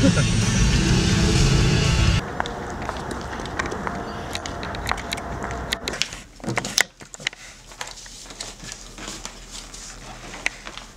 作ったって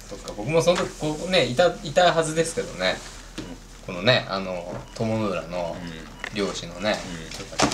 そっか僕もその時ここねいたいたはずですけどね、このねあの友の浦の漁師のね、人たちが。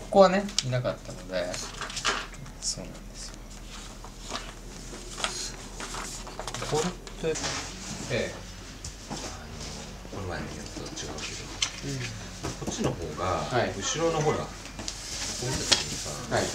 ここはねいなかったのでそうなんですよこれってえ。この前のやつと違うけど、こっちの方が、はい。後ろのほらこう見た時にさ、えはい。こ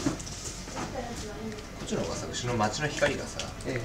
っちの方がさ後ろの街の光がさええ。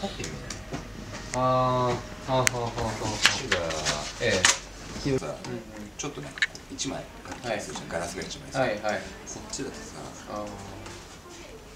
パッて見えないあーはあはあはあはあ。こっちがえさ、ちょっとなんかこう一枚ガラスするじゃん、ガラスが一枚さ、えはいはい。こっちだとさあ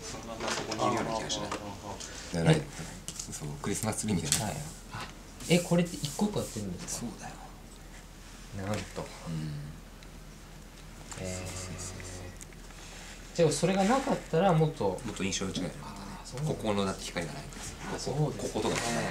そのままそこにいるような気がしない。ーないそうクリスマスツリーみたいな、えこれって一個一個やってるんですか？そうだよ、なんと。うん、えー、じゃあそれがなかったらもっともっと印象違いなかったねここのだって光がないんです。あそうこですこことかがないね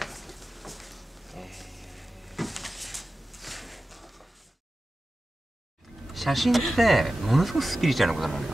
写真ってものすごくスピリチュアルなことなのよ、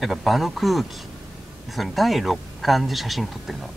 やっぱ場の空気その第六感で写真撮ってるの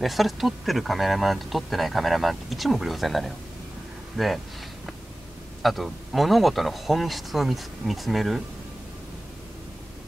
でそれ撮ってるカメラマンと撮ってないカメラマンって一目瞭然なのよ。であと物事の本質を見つめる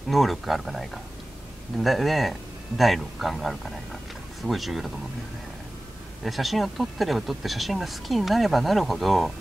能力があるかないか。でで第六感があるかないかってすごい重要だと思うんだよね。で写真を撮ってれば撮って写真が好きになればなるほど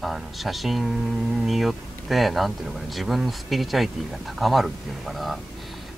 あの写真によってなんていうのかな自分のスピリチュアリティが高まるっていうのかな。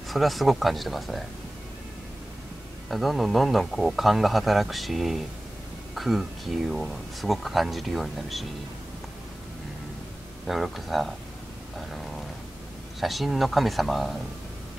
それはすごく感じてますね。どんどんどんどんこう勘が働くし空気をすごく感じるようになるし、うん、でもよくさあの写真の神様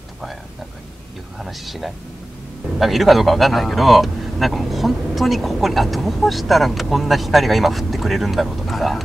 とかなんかいう話しない？なんかいるかどうかわかんないけどなんかもう本当にここにあどうしたらこんな光が今降ってくれるんだろうとかさ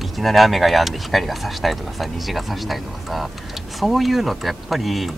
いきなり雨が止んで光が差したりとかさ虹が差したりとかさそういうのってやっぱり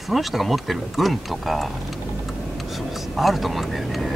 その人が持ってる運とかそうです。ねあると思うんだよね。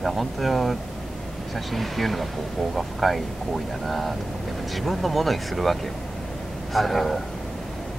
いや本当よ写真っていうのがこう業が深い行為だなと思ってやっぱ自分のものにするわけよ。それを。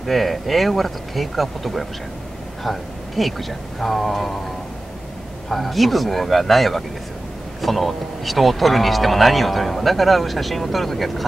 で英語だとテイクアフォトグラフじゃん。はい。テイクじゃん。ああはい。ギブそうですね。がないわけですよその人を撮るにしても何を撮るにもだから写真を撮るときは必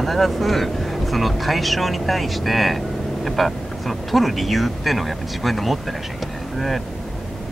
ずその対象に対してやっぱその撮る理由っていうのをやっぱ自分で持ってなきゃいけない。で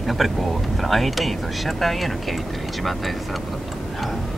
やっぱりこうその相手にその被写体への敬意っていうのが一番大切なことだと思う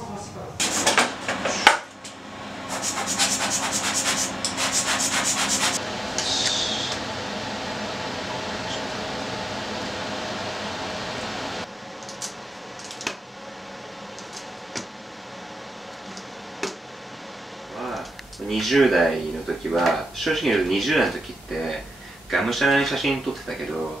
20代の時は正直言うと20代の時ってがむしゃらに写真撮ってたけど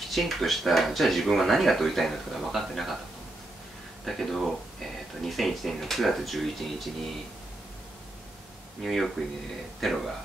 きちんとしたじゃあ自分は何が撮りたいのってことは分かってなかったと思うだけど、えー、と2001年の9月11日にニューヨークでテロが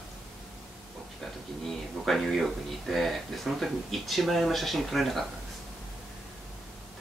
起きた時に僕はニューヨークにいてでその時に1枚も写真撮れなかったんです。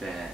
で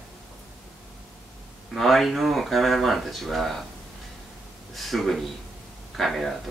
周りのカメラマンたちはすぐにカメラと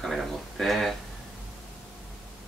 カメラ持って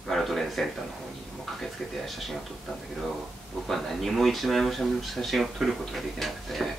ワールドレードセンターの方にも駆けつけて写真を撮ったんだけど僕は何も一枚も写真を撮ることができなくて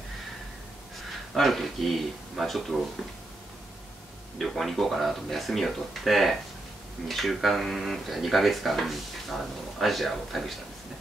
ある時まあちょっと旅行に行こうかなと休みを取って2週間じゃ2ヶ月間あのアジアを旅したんですね。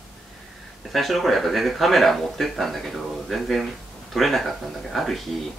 で最初の頃やっぱ全然カメラ持ってったんだけど全然撮れなかったんだけどある日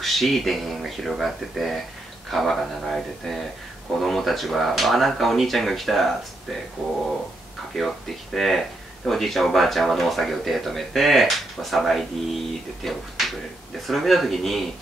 美しい田園が広がってて川が流れてて子供たちは「あなんかお兄ちゃんが来た」っつってこう駆け寄ってきてでおじいちゃんおばあちゃんは農作業手止めて「こうサバイディ」って手を振ってくれる。でそれを見た時に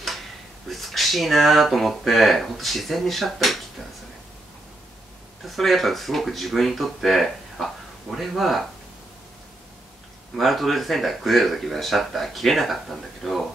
美しいなと思って本当自然にシャッターを切ったんですよね。それやっぱすごく自分にとってあ俺はワールドトレードセンター崩れた時はシャッター切れなかったんだけど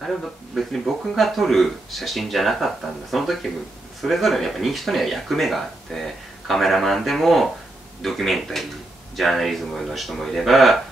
あれは別に僕が撮る写真じゃなかったんだ。その時もそれぞれのやっぱ人には役目があってカメラマンでもドキュメンタリージャーナリズムの人もいれば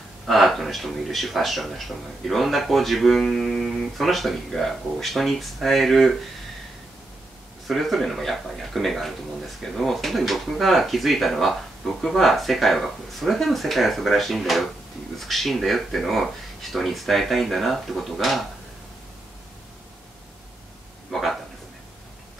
の人もいるしファッションの人も。いろんなこう自分その人がこう人に伝えるそれぞれのやっぱ役目があると思うんですけどその時僕が気づいたのは僕は世界はそれでも世界は素晴らしいんだよっていう美しいんだよっていうのを人に伝えたいんだなってことが分かったんですね。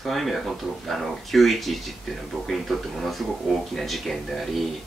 そういう意味では本当あの911っていうのは僕にとってものすごく大きな事件であり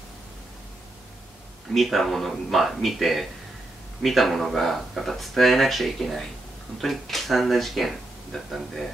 見たものまあ見て見たものがやっぱ伝えなくちゃいけない。本当に悲惨な事件だったんで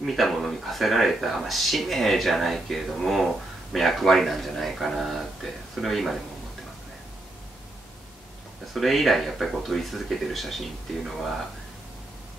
見たものに課せられた、まあ、使命じゃないけれども役割なんじゃないかなってそれを今でも思ってますね。それ以来やっぱりこう撮り続けてる写真っていうのは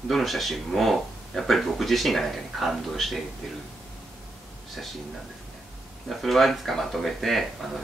どの写真もやっぱり僕自身が何かに感動していってる写真なんです。それはいつかまとめてあの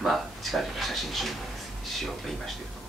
まあ近々写真集にしようと今して。ると